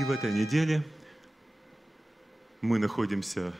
И в этой неделе мы находимся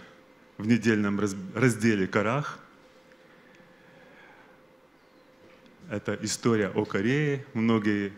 в недельном разделе Карах. Это история о Корее. Многие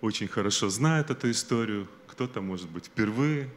очень хорошо знают эту историю. Кто-то, может быть, впервые.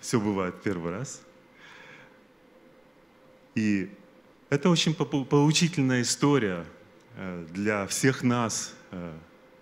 Все бывает первый раз. И это очень поучительная история э, для всех нас, э,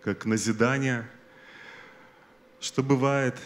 как назидание, что бывает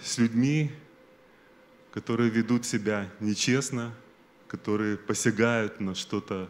с людьми, которые ведут себя нечестно, которые посягают на что-то,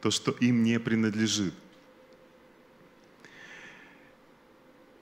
то, что им не принадлежит.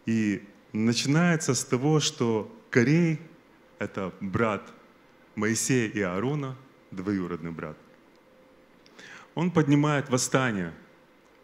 И начинается с того, что Корей – это брат Моисея и Аарона, двоюродный брат. Он поднимает восстание,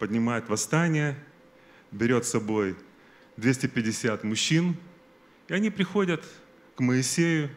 поднимает восстание, берет с собой 250 мужчин, и они приходят к Моисею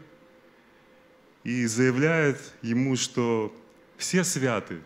и заявляет ему, что все святы.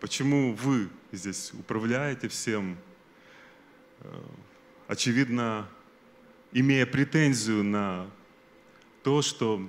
Почему вы здесь управляете всем? Э, очевидно, имея претензию на то, что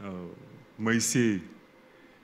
э, Моисей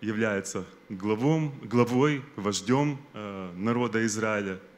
является главом, главой, вождем э, народа Израиля –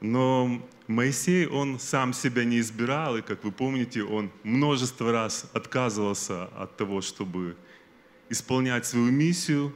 но Моисей, он сам себя не избирал, и, как вы помните, он множество раз отказывался от того, чтобы исполнять свою миссию.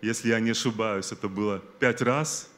Если я не ошибаюсь, это было пять раз,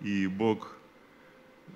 и Бог э,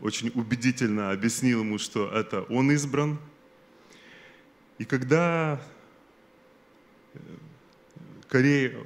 очень убедительно объяснил ему, что это он избран. И когда э, Корей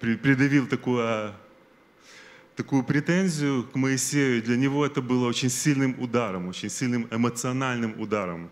придавил такое такую претензию к Моисею, для него это было очень сильным ударом, очень сильным эмоциональным ударом.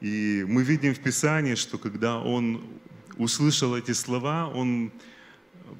И мы видим в Писании, что когда он услышал эти слова, он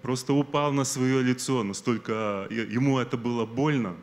просто упал на свое лицо, настолько ему это было больно,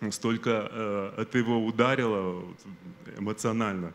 настолько э, это его ударило эмоционально.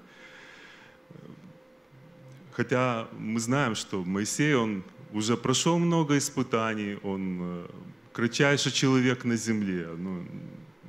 Хотя мы знаем, что Моисей, он уже прошел много испытаний, он э, кратчайший человек на земле. Ну,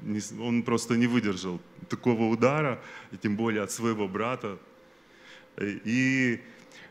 не, он просто не выдержал такого удара, и тем более от своего брата. И,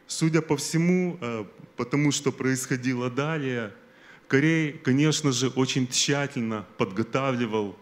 судя по всему, э, потому что происходило далее, Корей, конечно же, очень тщательно подготавливал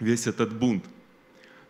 весь этот бунт.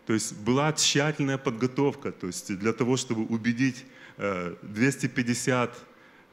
То есть была тщательная подготовка, то есть для того, чтобы убедить 250 э,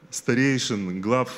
старейшин, глав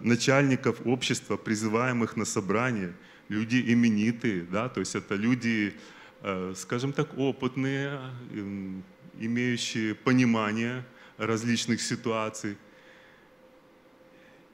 начальников общества, призываемых на собрание, люди именитые, да, то есть это люди, э, скажем так, опытные, эм, имеющие понимание различных ситуаций.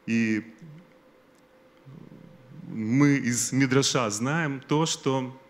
И мы из Мидраша знаем то, что э,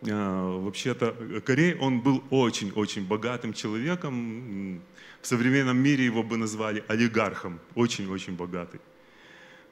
вообще-то Корей, он был очень-очень богатым человеком, в современном мире его бы назвали олигархом, очень-очень богатый.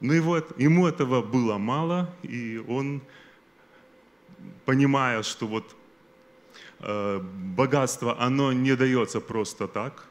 Но его, ему этого было мало, и он, понимая, что вот э, богатство, оно не дается просто так,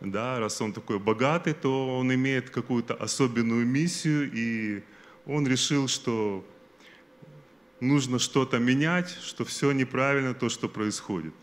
да, раз он такой богатый, то он имеет какую-то особенную миссию, и он решил, что нужно что-то менять, что все неправильно то, что происходит.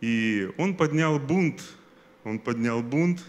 И он поднял бунт, он поднял бунт,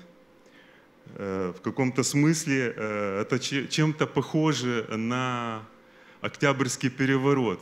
э, в каком-то смысле э, это чем-то похоже на Октябрьский переворот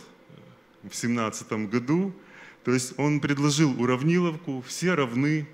в 17 году. То есть он предложил уравниловку, все равны,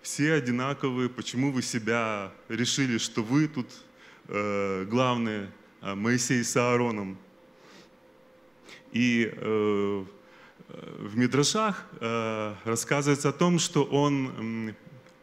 все одинаковые, почему вы себя решили, что вы тут э, главные, Моисей с Аароном. И в Мидрашах э, рассказывается о том, что он,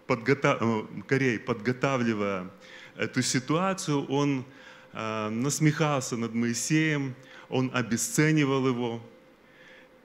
подготав... Э, Корей, подготавливая эту ситуацию, он э, насмехался над Моисеем, он обесценивал его.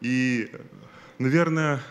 И, наверное,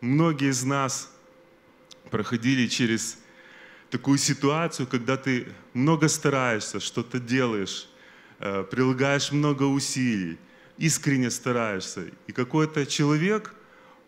многие из нас проходили через такую ситуацию, когда ты много стараешься, что-то делаешь, прилагаешь много усилий, искренне стараешься. И какой-то человек,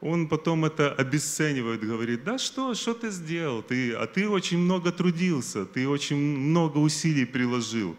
он потом это обесценивает, говорит, да что, что ты сделал? Ты, а ты очень много трудился, ты очень много усилий приложил.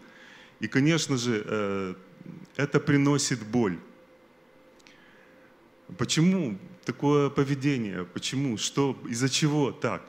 И, конечно же, э, это приносит боль. Почему такое поведение? Почему? Что? Из-за чего так?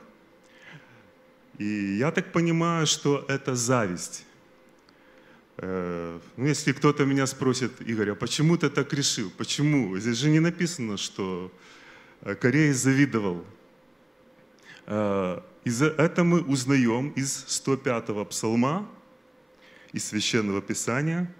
И я так понимаю, что это зависть. Э, ну, если кто-то меня спросит, Игорь, а почему ты так решил? Почему? Здесь же не написано, что э, Корея завидовал. Э, и это мы узнаем из 105-го псалма, из Священного Писания,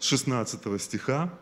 16 стиха.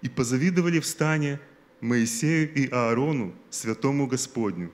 «И позавидовали в стане Моисею и Аарону, святому Господню.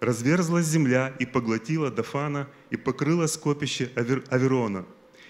Разверзлась земля и поглотила Дафана и покрыла скопище Аверона.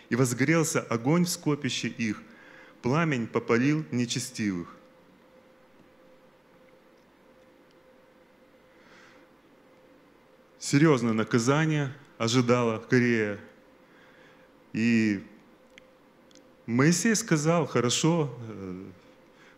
И возгорелся огонь в скопище их, пламень попалил нечестивых. Серьезное наказание ожидала Корея. И Моисей сказал, хорошо, э,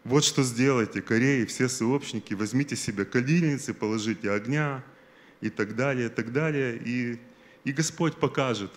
вот что сделайте, Кореи, все сообщники, возьмите себе кадильницы, положите огня, и так далее, и так далее. И, и Господь покажет,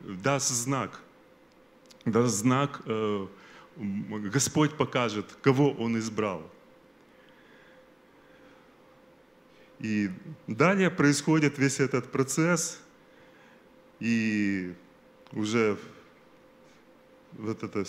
даст знак, даст знак, э, Господь покажет, кого Он избрал. И далее происходит весь этот процесс, и уже вот это,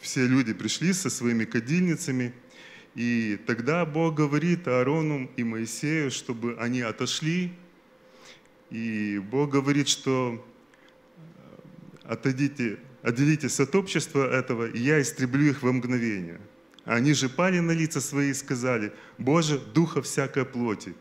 все люди пришли со своими кадильницами – и тогда Бог говорит Аарону и Моисею, чтобы они отошли. И Бог говорит, что э, отойдите, отделитесь от общества этого, и я истреблю их во мгновение. Они же пали на лица свои и сказали, Боже, духа всякой плоти.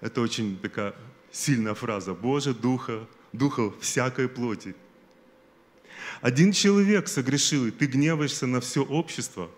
Это очень такая сильная фраза. Боже, духа, духа всякой плоти. Один человек согрешил, и ты гневаешься на все общество –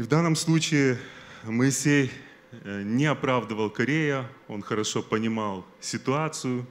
и в данном случае Моисей э, не оправдывал Корея, он хорошо понимал ситуацию.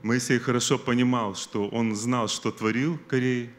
Моисей хорошо понимал, что он знал, что творил Корей.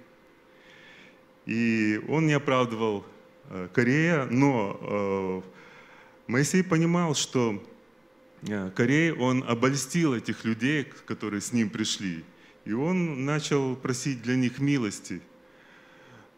И он не оправдывал э, Корея, но э, Моисей понимал, что Корей, он обольстил этих людей, которые с ним пришли. И он начал просить для них милости –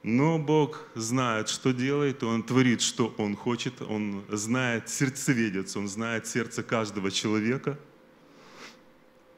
но Бог знает, что делает, Он творит, что Он хочет, Он знает сердцеведец, Он знает сердце каждого человека.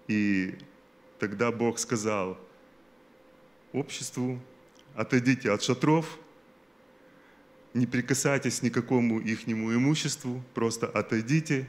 И тогда Бог сказал обществу, отойдите от шатров, не прикасайтесь ни к какому ихнему имуществу, просто отойдите.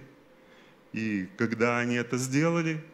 И когда они это сделали,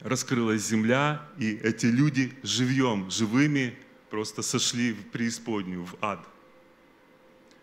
раскрылась земля, и эти люди живьем, живыми просто сошли в преисподнюю, в ад.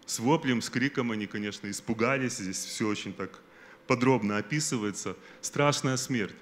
С воплем, с криком они, конечно, испугались. Здесь все очень так подробно описывается. Страшная смерть.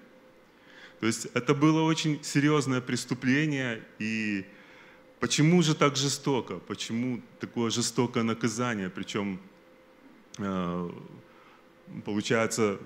То есть это было очень серьезное преступление. И почему же так жестоко? Почему такое жестокое наказание? Причем, э, получается,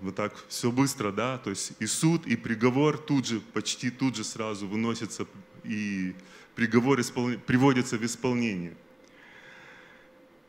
вот так все быстро, да, то есть и суд, и приговор тут же, почти тут же сразу выносится и приговор испол... приводится в исполнение.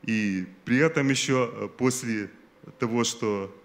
И при этом еще э, после того, что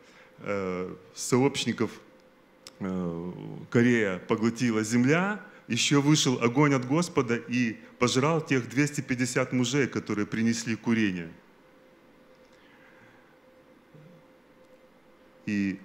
э, сообщников э, Корея поглотила земля, еще вышел огонь от Господа и пожрал тех 250 мужей, которые принесли курение. И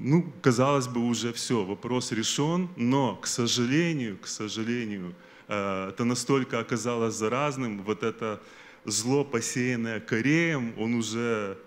ну, казалось бы, уже все, вопрос решен, но, к сожалению, к сожалению, э, это настолько оказалось заразным, вот это зло, посеянное Кореем, он уже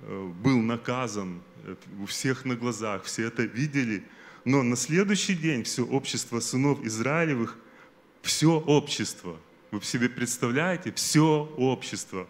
э, был наказан э, у всех на глазах, все это видели. Но на следующий день все общество сынов Израилевых, все общество, вы себе представляете, все общество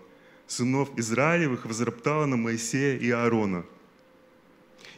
сынов Израилевых возроптало на Моисея и Аарона –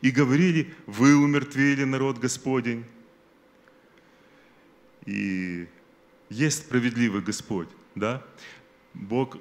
и говорили, вы умертвили народ Господень. И есть справедливый Господь, да? Бог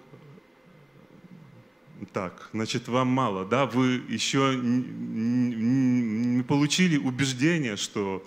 так, значит, вам мало, да? Вы еще не получили убеждение, что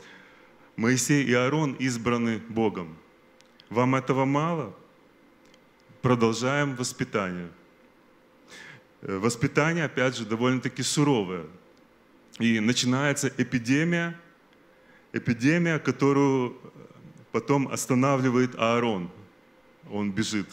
Моисей и Аарон избраны Богом. Вам этого мало? Продолжаем воспитание. Э, воспитание, опять же, довольно-таки суровое. И начинается эпидемия, эпидемия, которую потом останавливает Аарон. Он бежит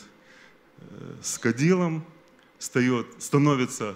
э, с кадилом, встает, становится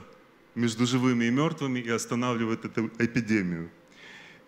между живыми и мертвыми и останавливает эту эпидемию.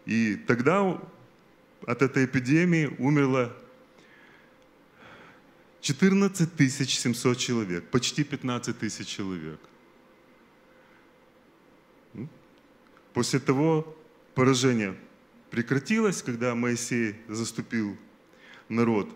И тогда от этой эпидемии умерло 14 700 человек, почти 15 тысяч человек. После того поражение прекратилось, когда Моисей заступил народ.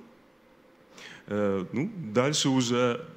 Э, ну, дальше уже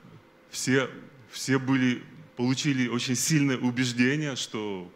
все, все были, получили очень сильное убеждение, что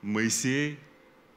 Моисей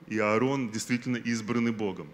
и Аарон действительно избраны Богом.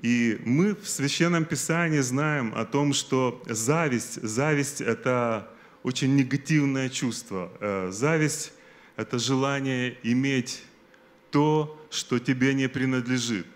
И мы в Священном Писании знаем о том, что зависть, зависть – это очень негативное чувство. Э, зависть – это желание иметь то, что тебе не принадлежит.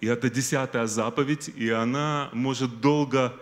И это десятая заповедь, и она может долго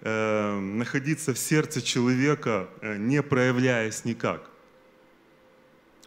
э, находиться в сердце человека, э, не проявляясь никак.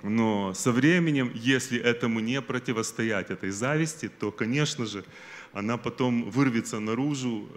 Но со временем, если этому не противостоять, этой зависти, то, конечно же, она потом вырвется наружу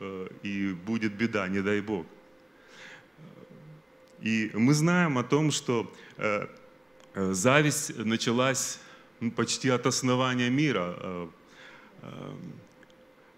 и будет беда, не дай Бог. И мы знаем о том, что э, э, зависть началась почти от основания мира.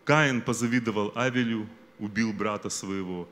Каин позавидовал Авелю, убил брата своего.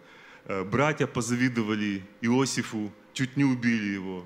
Братья позавидовали Иосифу, чуть не убили его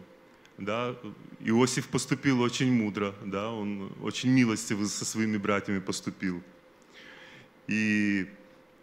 да, Иосиф поступил очень мудро, да, он очень милостиво со своими братьями поступил. И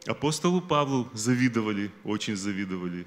апостолу Павлу завидовали, очень завидовали, э,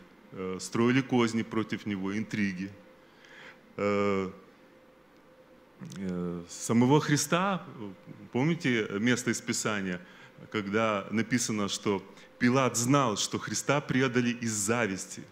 строили козни против него, интриги. Э, э, самого Христа, помните место из Писания, когда написано, что Пилат знал, что Христа предали из зависти,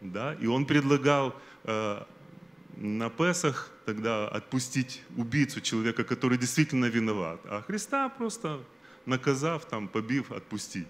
да, и он предлагал на Песах тогда отпустить убийцу, человека, который действительно виноват, а Христа просто наказав, там, побив, отпустить.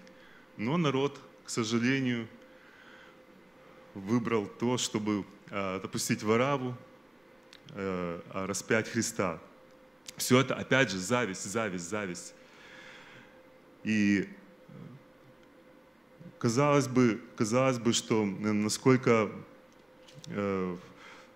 Но народ, к сожалению, выбрал то, чтобы а, отпустить Вараву, э, а распять Христа. Все это, опять же, зависть, зависть, зависть. И казалось бы, казалось бы, что насколько э,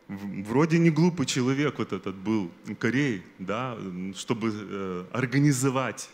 вроде не глупый человек вот этот был, Корей, да, чтобы э, организовать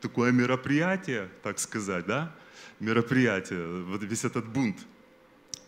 такое мероприятие, так сказать, да, мероприятие, вот весь этот бунт.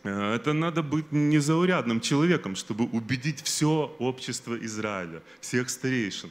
Э, это надо быть незаурядным человеком, чтобы убедить все общество Израиля, всех старейшин.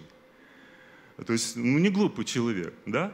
То есть, ну, не глупый человек, да?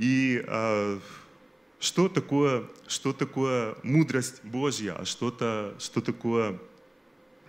И а, что такое, что такое мудрость Божья, а что-то, что такое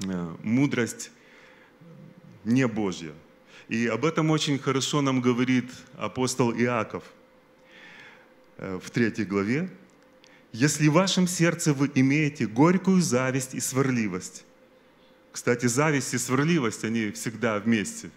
Э, мудрость не Божья. И об этом очень хорошо нам говорит апостол Иаков э, в третьей главе. «Если в вашем сердце вы имеете горькую зависть и сварливость». Кстати, зависть и сварливость, они всегда вместе.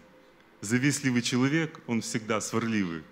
Завистливый человек, он всегда сварливый.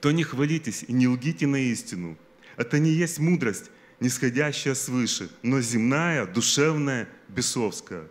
То не хвалитесь и не лгите на истину. Это не есть мудрость, нисходящая свыше, но земная, душевная, бесовская.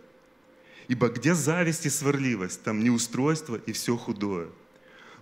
Ибо где зависть и сварливость, там неустройство и все худое.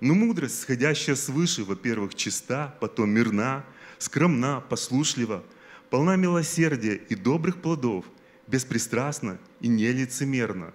Но мудрость, сходящая свыше, во-первых, чиста, потом мирна, скромна, послушлива, полна милосердия и добрых плодов, беспристрастна и нелицемерна.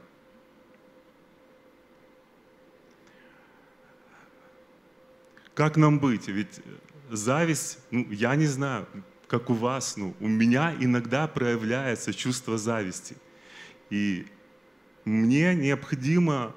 Как нам быть? Ведь зависть, ну, я не знаю, как у вас, ну, у меня иногда проявляется чувство зависти. И мне необходимо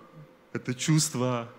это чувство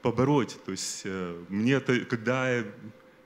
побороть. То есть э, мне это, когда я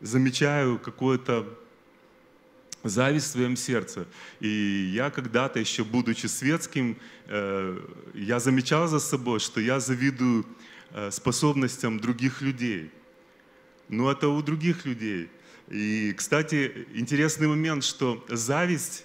замечаю какое-то зависть в своем сердце. И я когда-то, еще будучи светским, э, я замечал за собой, что я завидую э, способностям других людей. Но это у других людей. И, кстати, интересный момент, что зависть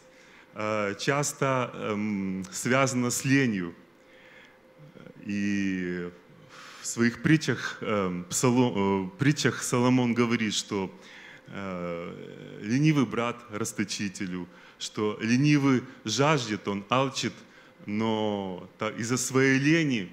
э, часто эм, связана с ленью. И в своих притчах, эм, псалом, э, притчах Соломон говорит, что э, ленивый брат расточителю, что ленивый жаждет, он алчит но из-за своей лени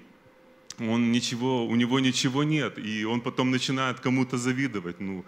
он ничего, у него ничего нет, и он потом начинает кому-то завидовать. Ну,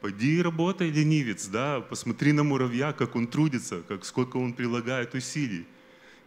пойди и работай, ленивец, да, посмотри на муравья, как он трудится, как, сколько он прилагает усилий.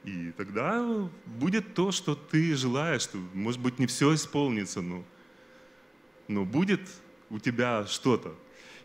И тогда будет то, что ты желаешь. Может быть, не все исполнится, но, но будет у тебя что-то.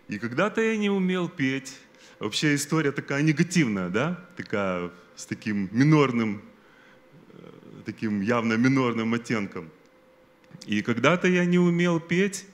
И когда-то я не умел петь. Вообще история такая негативная, да? Такая с таким минорным, э, таким явно минорным оттенком. И когда-то я не умел петь.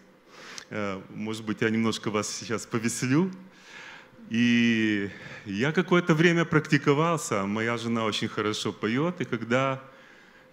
Э, Может быть, я немножко вас сейчас повеселю. И я какое-то время практиковался, моя жена очень хорошо поет, и когда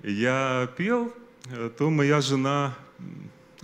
я пел, э, то моя жена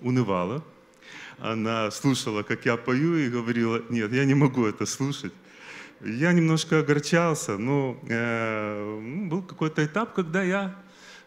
унывала. Она слушала, как я пою, и говорила, нет, я не могу это слушать. Я немножко огорчался, но э, ну, был какой-то этап, когда я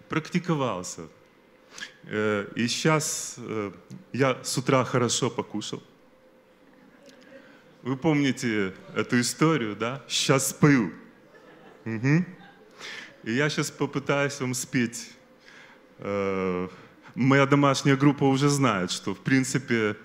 практиковался. Э, и сейчас э, я с утра хорошо покушал. Вы помните эту историю, да? Сейчас спою. Мгм. И я сейчас попытаюсь вам спеть. Э, Моя домашняя группа уже знает, что, в принципе,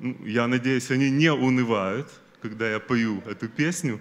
ну, я надеюсь, они не унывают, когда я пою эту песню.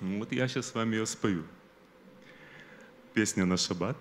Вот я сейчас с вами ее спою. Песня на шаббат.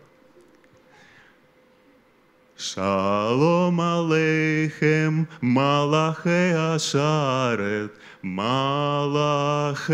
Шалом алейхем, Малахе Ашарет, Малахе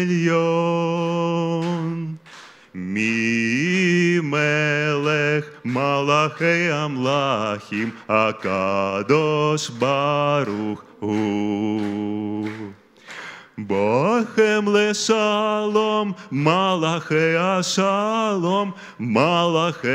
Эльон. Ми мелех, Малахе Амлахим, Акадош Барух Hu. Бохем лешалом, Малахе Ашалом, Малахе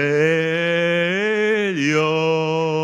Эльон.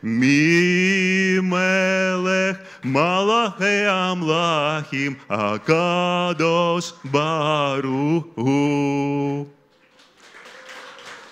Ми мелех, Малахе Амлахим, Акадош Баруху.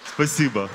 Спасибо.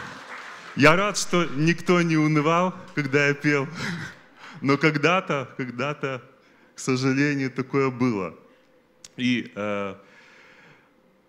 Я рад, что никто не унывал, когда я пел. Но когда-то, когда-то, к сожалению, такое было. И э,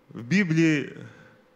в Библии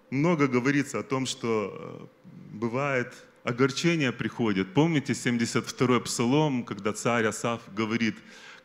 много говорится о том, что э, бывает огорчение приходит. Помните 72-й псалом, когда царь Асаф говорит,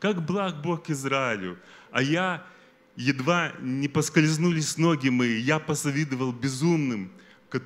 «Как благ Бог Израилю, а я едва не поскользнулись ноги мои, я позавидовал безумным,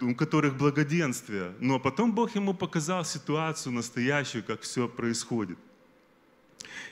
у которых благоденствие». Но потом Бог ему показал ситуацию настоящую, как все происходит.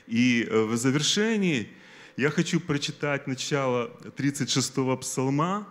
И э, в завершении я хочу прочитати начало 36-го псалма.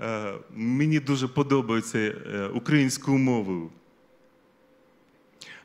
Е, Мені дуже подобається е, українською мовою.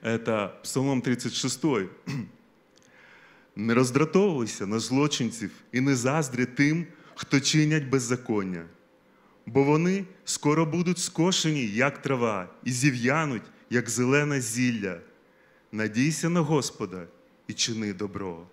Це Псалом 36. Не роздратовуйся на злочинців і не заздрі тим, хто чинять беззаконня, бо вони скоро будуть скошені, як трава, і зів'януть, як зелене зілля. Надійся на Господа і чини добро,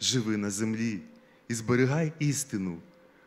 живи на землі і зберігай істину,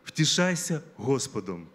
втішайся Господом,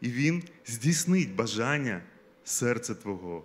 і Він здійснить бажання серця Твого.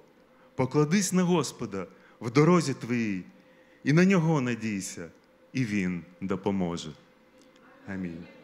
Покладись на Господа в дорозі твоїй, і на нього надійся, і Він допоможе. Амінь.